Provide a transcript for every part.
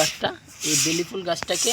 গাছটা, এই বেলি ফুল গাছটাকে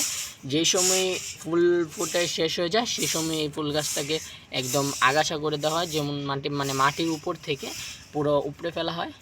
যেই সময় ফুল ফুটে শেষ হয়ে যায় সেই সময় এই ফুল গাছটাকে একদম আগাছা করে দেওয়া হয়, যেমন মাটি মানে মাটির উপর থেকে পুরো উপড়ে ফেলা হয়।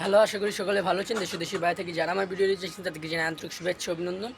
হ্যালো, আশা করি সকলে ভালো আছেন। দেশ দেশের বাইরে থেকে যারা আমার ভিডিও দেখছেন, তাদেরকে জানাই আন্তরিক শুভেচ্ছা, অভিনন্দন।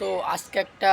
তো আজকে একটা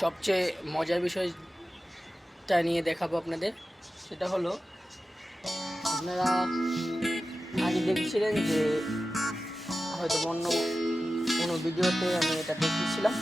সবচেয়ে মজার বিষয়টা নিয়ে দেখাবো আপনাদের। সেটা হলো, আপনারা আগে দেখছিলেন যে হয়তো অন্য কোনো ভিডিওতে আমি এটা দেখিয়েছিলাম।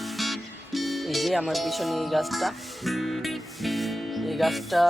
এই যে আমার পিছনে এই গাছটা। এই গাছটা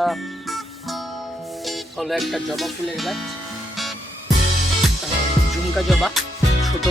হলো একটা জবা ফুলের গাছ। ঝুমকা জবা, ছোট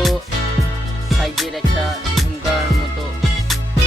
সাইজের একটা ঝুমকার মতো,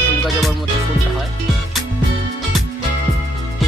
ঝুমকা জবার মতো ফুলটা হয়।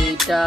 এইটা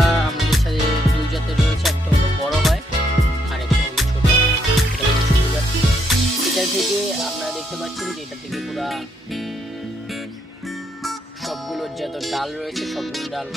যে সবগুলোর যত ডাল রয়েছে, সবগুলো ডাল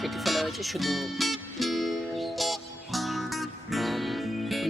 কেটে ফেলা হয়েছে। শুধু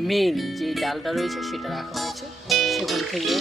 মেন যে ডালটা রয়েছে, সেটা রাখা হয়েছে। সেখান থেকে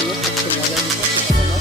এখন সবচেয়ে মজার বিষয় সেটা হলো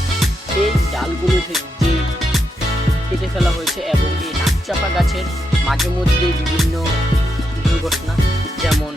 এই ডালগুলো যে কেটে ফেলা হয়েছে এবং এই নাকচাপা গাছের মাঝে মধ্যে বিভিন্ন দুর্ঘটনা, যেমন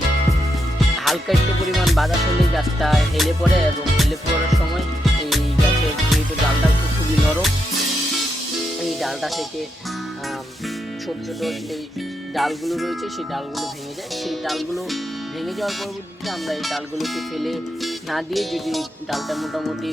হালকা একটু পরিমাণ বাতাস হলেই গাছটা হেলে পড়ে এবং হেলে পড়ার সময় এই গাছের যেহেতু ডালটা খুবই নরম, এই ডালটা থেকে ছোট ছোট যে ডালগুলো রয়েছে সেই ডালগুলো ভেঙে যায়। সেই ডালগুলো ভেঙে যাওয়ার পরবর্তীতে আমরা এই ডালগুলোকে ফেলে না দিয়ে যদি ডালটা মোটামুটি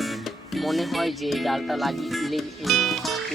মনে হয় যে ডালটা লাগিয়ে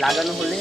লাগানো হলে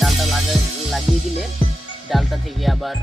ডালটা লাগা, লাগিয়ে দিলে ডালটা থেকে আবার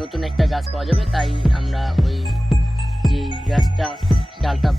নতুন একটা গাছ পাওয়া যাবে। তাই আমরা ওই যে গাছটা ডালটা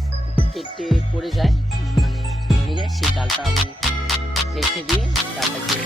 কেটে পড়ে যায় মানে ভেঙে যায়, সেই ডালটা আমি রেখে দিয়ে ডালটাকে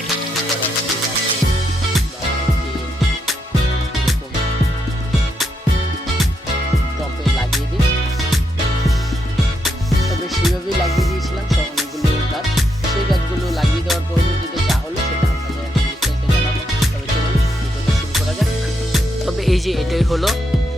এই যে এটাই হলো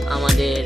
আমাদের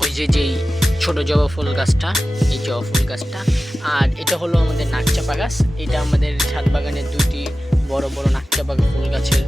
ওই যে যেই ছোট জবা ফুল গাছটা, এই জবা ফুল গাছটা। আর এটা হলো আমাদের নাকচাপা গাছ। এটা আমাদের ছাদ বাগানের দুটি বড় বড় নাকচাপা ফুল গাছের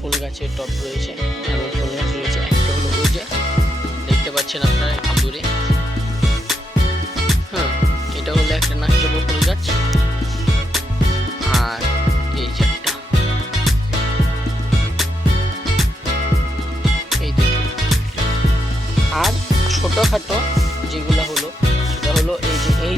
ফুল গাছের টপ রয়েছে। এবং ফুল গাছ রয়েছে। একটা হলো ওই যে, দেখতে পাচ্ছেন আপনারা দূরে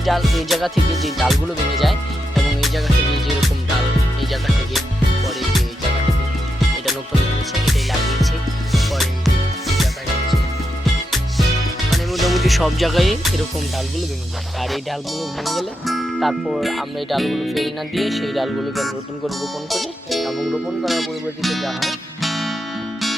এই ডাল, এই জায়গা থেকে যে ডালগুলো ভেঙে যায় এবং এই জায়গা থেকে যেরকম ডাল এই জায়গা থেকে, পরে এই জায়গা থেকে, এটা নতুন ভেঙেছে এটাই লাগিয়েছে, পরে মানে মোটামুটি সব জায়গায় এরকম ডালগুলো ভেঙে যায়। আর এই ডালগুলো ভেঙে গেলে তারপর আমরা এই ডালগুলো ফেলে না দিয়ে সেই ডালগুলোকে নতুন করে রোপণ করি এবং রোপণ করার পরিবর্তিতে যা হয়,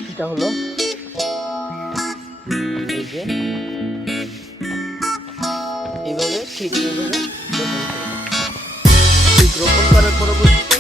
সেটা হলো এই যে ঠিক ঠিক রোপণ করার পরবর্তীতে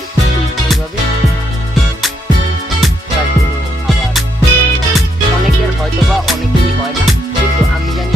অনেকের হয়তো বা অনেকেরই হয় না, কিন্তু আমি জানি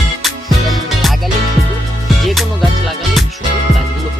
লাগালে শুধু, যে কোনো গাছ লাগালে শুধু গাছগুলো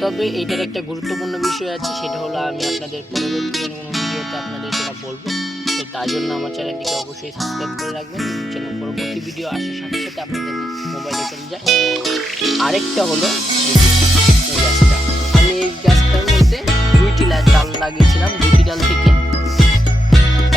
তবে এটার একটা গুরুত্বপূর্ণ বিষয় আছে, সেটা হলো আমি আপনাদের পরবর্তী কোনো ভিডিওতে আপনাদের সেটা বলব। তার জন্য আমার চ্যানেলটিকে অবশ্যই সাবস্ক্রাইব করে রাখবেন। যেন পরবর্তী ভিডিও আসার সাথে সাথে আপনাদের মোবাইলে চলে যায়। আরেকটা হলো এই আমি এই গাছটার মধ্যে দুইটি ডাল লাগিয়েছিলাম। দুইটি ডাল থেকে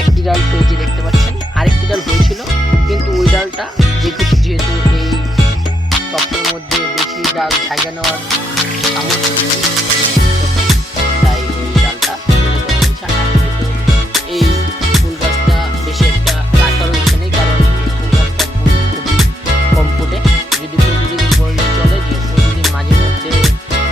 একটি ডাল পেয়েছি দেখতে পাচ্ছেন, আরেকটি ডাল হয়েছিল। কিন্তু ওই ডালটা যেহেতু যেহেতু এই টপটার মধ্যে বেশি ডাল জায়গা নেওয়ার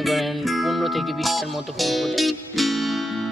মনে করেন পনেরো থেকে বিশটার মতো ফুল ফোটে।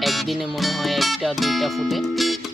একদিনে মনে হয় একটা, দুইটা ফুটে।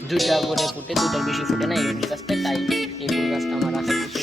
দুইটা করে ফুটে, দুইটার বেশি ফুটে না, এই ফুল গাছটা, তাই এই ফুল গাছটা আমার রাখার কিছু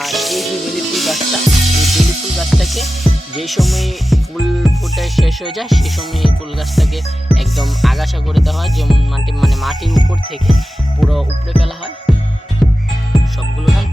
আর এই যে বেলি ফুল গাছটা, এই বেলি ফুল গাছটাকে যে সময় ফুল ফুটে শেষ হয়ে যায়, সেই সময় এই ফুল গাছটাকে একদম আগাছা করে দেওয়া হয়। যেমন মাটি মানে মাটির উপর থেকে পুরো উপরে ফেলা হয়। সবগুলো ধান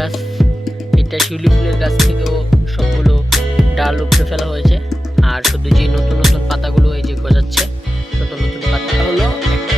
গাছ। এটা শিউলি ফুলের গাছ থেকেও সবগুলো ডাল উঠে ফেলা হয়েছে। আর শুধু যে নতুন নতুন পাতাগুলো এই যে গজাচ্ছে, নতুন নতুন পাতা হলো একটা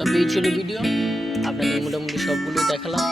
তবে এই ছিল ভিডিও আপনাদের মোটামুটি সবগুলো দেখালাম।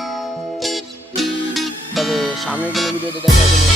তবে সামনের কোনো ভিডিওতে দেখা যাবে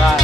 বাই